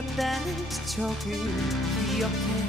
흘렸다는 지적을 기억해.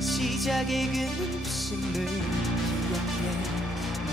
시작의 그 눈부심을 기억해.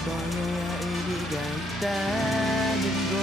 너여야 의미가 있다는 걸.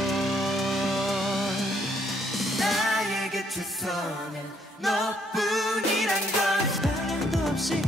나의 곁에서는 너뿐이란 걸. 방향도 없이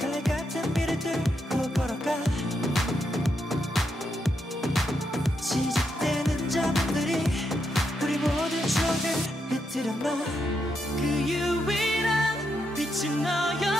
갈래 같은 미를 뚫고 걸어가. 지직대는 자문들이 우리 모든 추억을 흐트려 놔 그 유일한 빛은 너였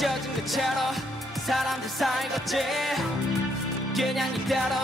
젖은 그채로 사람들 사이 걷지 그냥 이대로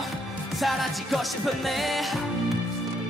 사라지고 싶은 내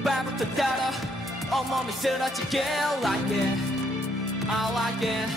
밤부터 따로 온몸이 쓰러지게. Like it. I like it.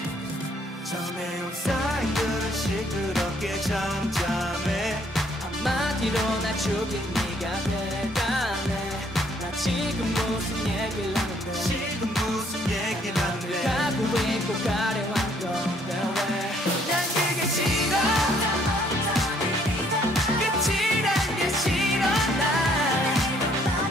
전해온 사이들은 시끄럽게 잠잠해. 한마디로 날 죽인 네가 대단해. 나 지금 무슨 얘기를 하는데? 지금 무슨 얘기를 하는데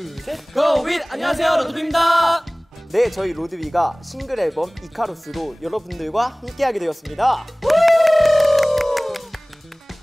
둘, 셋. Go with 안녕하세요 로드비입니다. 네, 저희 로드비가 싱글 앨범 이카로스로 여러분들과 함께하게 되었습니다.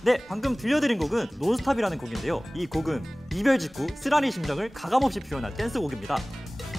네, 방금 들려드린 곡은 논스탑이라는 곡인데요. 이 곡은 이별 직후 쓰라린 심정을 가감없이 표현한 댄스 곡입니다.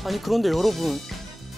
아니 그런데 여러분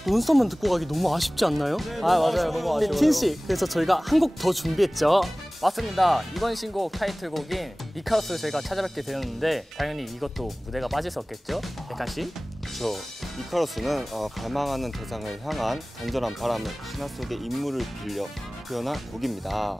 논스톱만 듣고 가기 너무 아쉽지 않나요? 아, 맞아요. 너무 네, 틴 씨, 그래서 저희가 한 곡 더 준비했죠. 맞습니다. 이번 신곡 타이틀곡인 이카로스 저희가 찾아뵙게 되었는데 당연히 이것도 무대가 빠질 수 없겠죠? 백한 씨? 그렇죠. 이카로스는 어, 갈망하는 대상을 향한 단절한 바람을 신화 속의 인물을 빌려 표현한 곡입니다.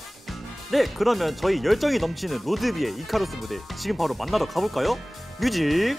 네, 그러면 저희 열정이 넘치는 로드비의 이카로스 무대 지금 바로 만나러 가볼까요? 뮤직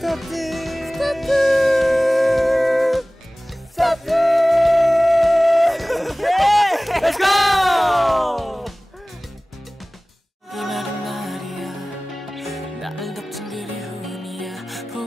Let's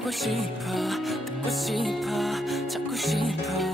보고 싶어 듣고 싶어 찾고 싶어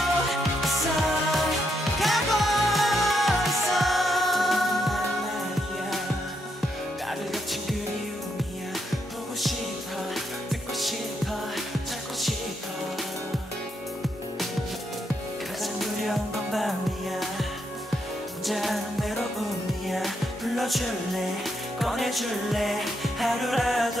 말해줄래 하루라도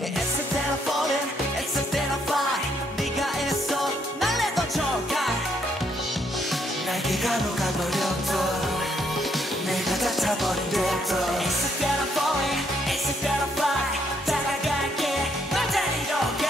It's that I'm falling It's that I'm flying 네가 애써 날 내던져가 날개가 녹아버려도 내가 닫아버린 데도 It's that I'm falling It's that I'm flying 다가갈게 널 데리러 가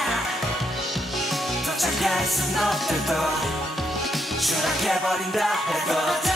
도착할 순 없대도 추락해버린다 해도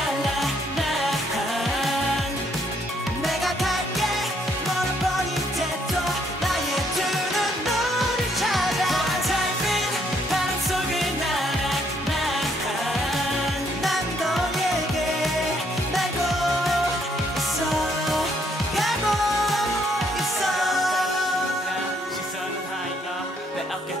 어깨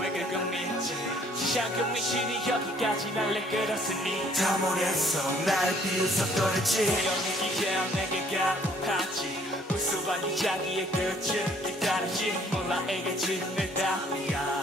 왜 그건 믿지? 시작은 미신이 여기까지 날 이끌었으니. 다 모르겠어. 날 비웃었더랬지. 영웅이야 내게 가고하지. 무수한 이 자기의 끝은 기다리지. 몰라 알겠지 내 답이야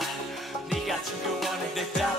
네가 친구 원해 내 답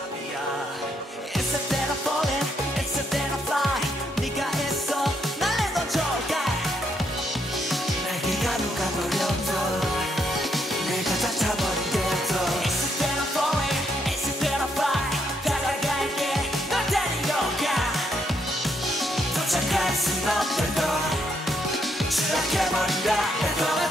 추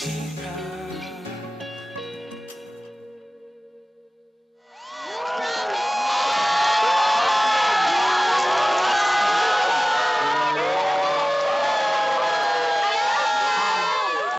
그리